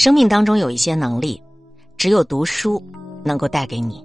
生命当中有一些能力，只有读书能够带给你。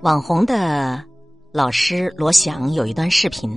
网红的老师罗翔有一段视频，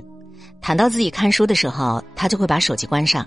谈到自己看书的时候，他就会把手机关上。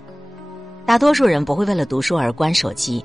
大多数人不会为了读书而关手机，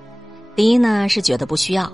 第一呢是觉得不需要，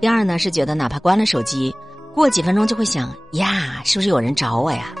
第二呢是觉得哪怕关了手机，过几分钟就会想呀，是不是有人找我呀？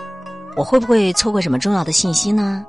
我会不会错过什么重要的信息呢？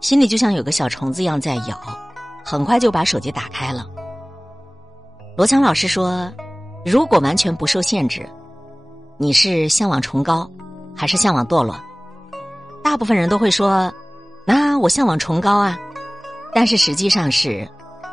心里就像有个小虫子一样在咬，很快就把手机打开了。罗强老师说：“如果完全不受限制，你是向往崇高，还是向往堕落？”大部分人都会说：“那我向往崇高啊。”但是实际上是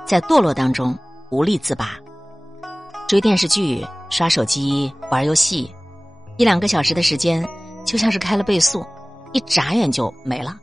在堕落当中无力自拔。追电视剧、刷手机、玩游戏，一两个小时的时间就像是开了倍速，一眨眼就没了。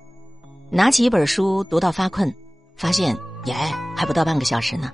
拿起一本书读到发困，发现耶还不到半个小时呢。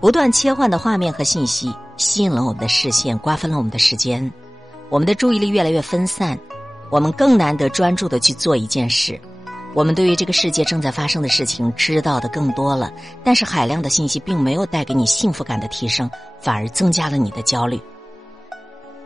不断切换的画面和信息吸引了我们的视线，瓜分了我们的时间，我们的注意力越来越分散，我们更难得专注的去做一件事。我们对于这个世界正在发生的事情知道的更多了，但是海量的信息并没有带给你幸福感的提升，反而增加了你的焦虑。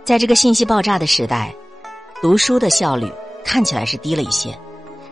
在这个信息爆炸的时代，读书的效率看起来是低了一些。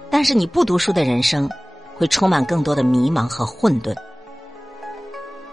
但是你不读书的人生，会充满更多的迷茫和混沌。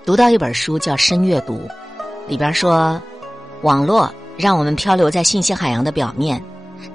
读到一本书叫《深阅读》，里边说，网络让我们漂流在信息海洋的表面，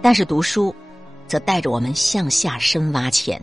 但是读书，则带着我们向下深挖潜，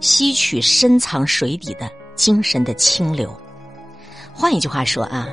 吸取深藏水底的精神的清流。换一句话说啊，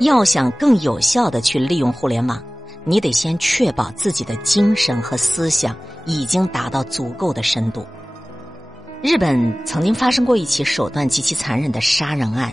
要想更有效的去利用互联网。你得先确保自己的精神和思想已经达到足够的深度。日本曾经发生过一起手段极其残忍的杀人案，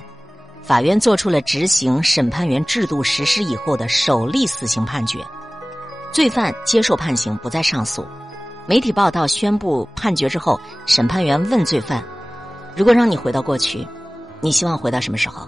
法院做出了执行审判员制度实施以后的首例死刑判决，罪犯接受判刑，不再上诉。媒体报道宣布判决之后，审判员问罪犯：“如果让你回到过去，你希望回到什么时候？”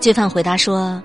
罪犯回答说：“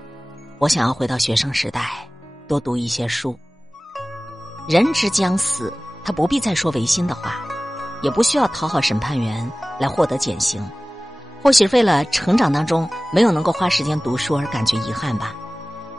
我想要回到学生时代。”多读一些书。人之将死，他不必再说违心的话，也不需要讨好审判员来获得减刑。或许为了成长当中没有能够花时间读书而感觉遗憾吧。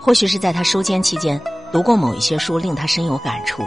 或许是在他收监期间读过某一些书，令他深有感触。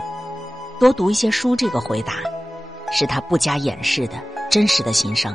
多读一些书，这个回答是他不加掩饰的真实的心声。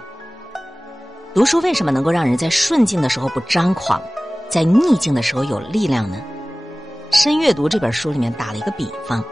读书为什么能够让人在顺境的时候不张狂，在逆境的时候有力量呢？深阅读这本书里面打了一个比方，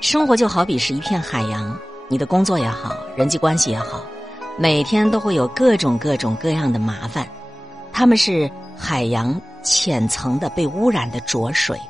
生活就好比是一片海洋，你的工作也好，人际关系也好，每天都会有各种各种各样的麻烦，他们是海洋浅层的被污染的浊水，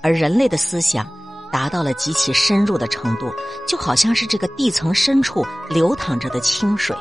而人类的思想达到了极其深入的程度，就好像是这个地层深处流淌着的清水，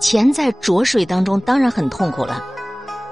潜在浊水当中当然很痛苦了，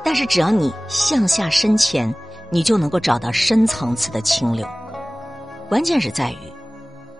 但是只要你向下深潜。你就能够找到深层次的清流。关键是在于，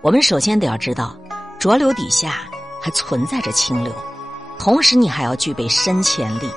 我们首先得要知道，浊流底下还存在着清流，同时你还要具备深潜力，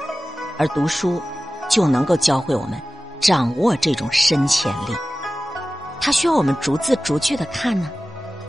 而读书就能够教会我们掌握这种深潜力。它需要我们逐字逐句的看呢，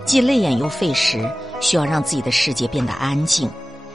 既累眼又费时，需要让自己的世界变得安静，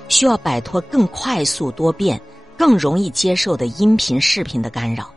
需要摆脱更快速多变、更容易接受的音频视频的干扰。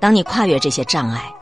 当你跨越这些障碍，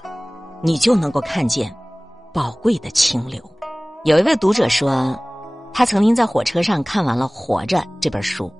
你就能够看见宝贵的清流。有一位读者说，他曾经在火车上看完了《活着》这本书。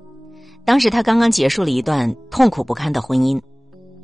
当时他刚刚结束了一段痛苦不堪的婚姻，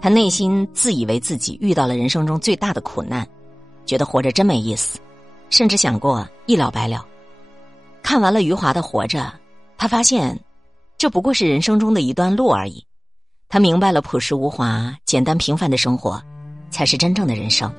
他内心自以为自己遇到了人生中最大的苦难，觉得活着真没意思，甚至想过一了百了。看完了余华的《活着》，他发现这不过是人生中的一段路而已。他明白了，朴实无华、简单平凡的生活，才是真正的人生。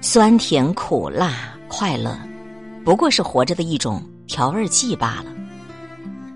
酸甜苦辣快乐，不过是活着的一种调味剂罢了。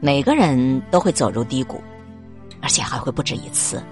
每个人都会走入低谷，而且还会不止一次。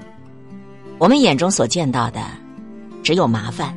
我们眼中所见到的，只有麻烦，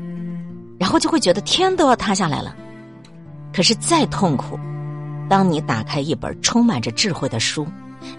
然后就会觉得天都要塌下来了。可是再痛苦，当你打开一本充满着智慧的书，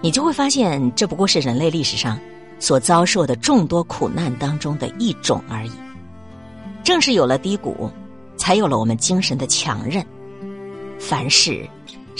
你就会发现，这不过是人类历史上。所遭受的众多苦难当中的一种而已。正是有了低谷，才有了我们精神的强韧。凡事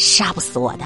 杀不死我的，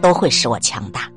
都会使我强大。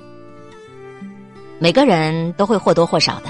每个人都会或多或少的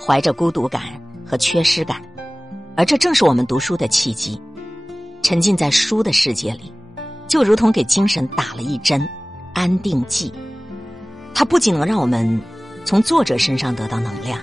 怀着孤独感和缺失感，而这正是我们读书的契机。沉浸在书的世界里，就如同给精神打了一针安定剂。它不仅能让我们从作者身上得到能量，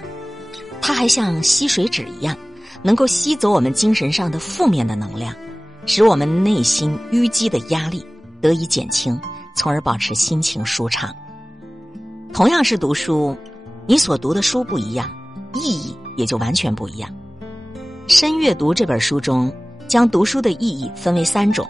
它还像吸水纸一样，能够吸走我们精神上的负面的能量，使我们内心淤积的压力得以减轻，从而保持心情舒畅。同样是读书，你所读的书不一样，意义也就完全不一样。深阅读这本书中，将读书的意义分为三种：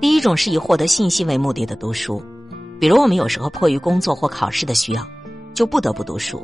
第一种是以获得信息为目的的读书，比如我们有时候迫于工作或考试的需要，就不得不读书；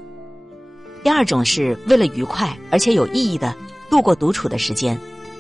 第二种是为了愉快而且有意义的度过独处的时间，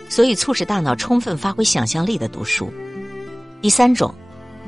所以促使大脑充分发挥想象力的读书；第三种，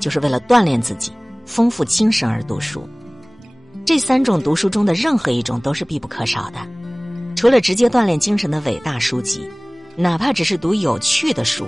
就是为了锻炼自己、丰富精神而读书。这三种读书中的任何一种都是必不可少的。除了直接锻炼精神的伟大书籍，哪怕只是读有趣的书，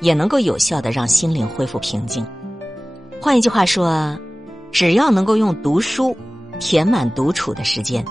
也能够有效的让心灵恢复平静。换一句话说，只要能够用读书填满独处的时间，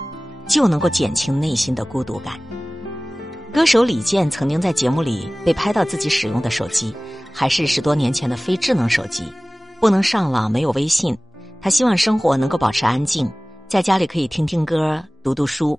就能够减轻内心的孤独感。歌手李健曾经在节目里被拍到自己使用的手机，还是十多年前的非智能手机，不能上网，没有微信。他希望生活能够保持安静。在家里可以听听歌、读读书。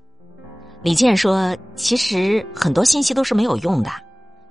李健说：“其实很多信息都是没有用的，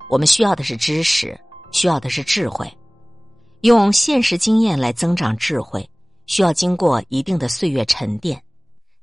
我们需要的是知识，需要的是智慧。用现实经验来增长智慧，需要经过一定的岁月沉淀。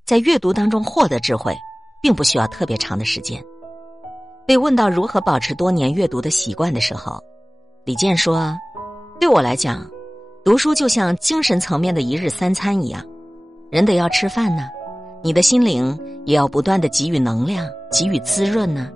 在阅读当中获得智慧，并不需要特别长的时间。”被问到如何保持多年阅读的习惯的时候，李健说：“对我来讲，读书就像精神层面的一日三餐一样。”人得要吃饭呢，你的心灵也要不断的给予能量，给予滋润呢。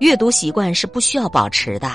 阅读习惯是不需要保持的，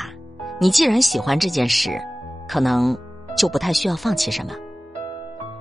你既然喜欢这件事，可能就不太需要放弃什么。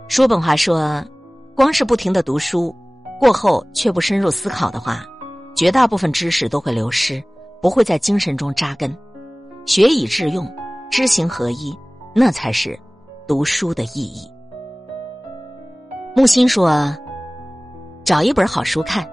叔本华说，光是不停的读书，过后却不深入思考的话，绝大部分知识都会流失，不会在精神中扎根。学以致用，知行合一，那才是读书的意义。木心说：“找一本好书看，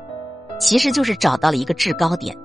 其实就是找到了一个制高点。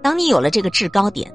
当你有了这个制高点，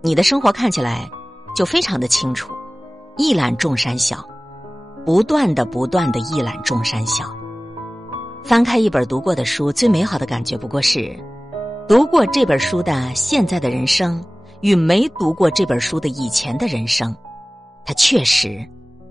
你的生活看起来就非常的清楚。一览众山小，不断的、不断的一览众山小。翻开一本读过的书，最美好的感觉不过是，读过这本书的现在的人生与没读过这本书的以前的人生，它确实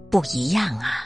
不一样啊。”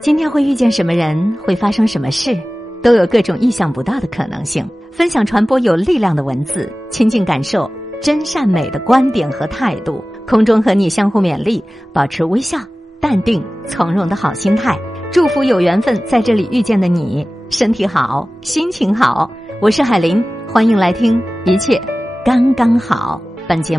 今天会遇见什么人，会发生什么事，都有各种意想不到的可能性。分享传播有力量的文字，亲近感受真善美的观点和态度。空中和你相互勉励，保持微笑、淡定、从容的好心态。祝福有缘分在这里遇见的你，身体好，心情好。我是海林，欢迎来听一切刚刚好。本节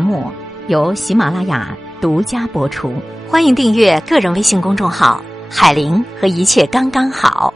目由喜马拉雅独家播出，欢迎订阅个人微信公众号。海玲和一切刚刚好。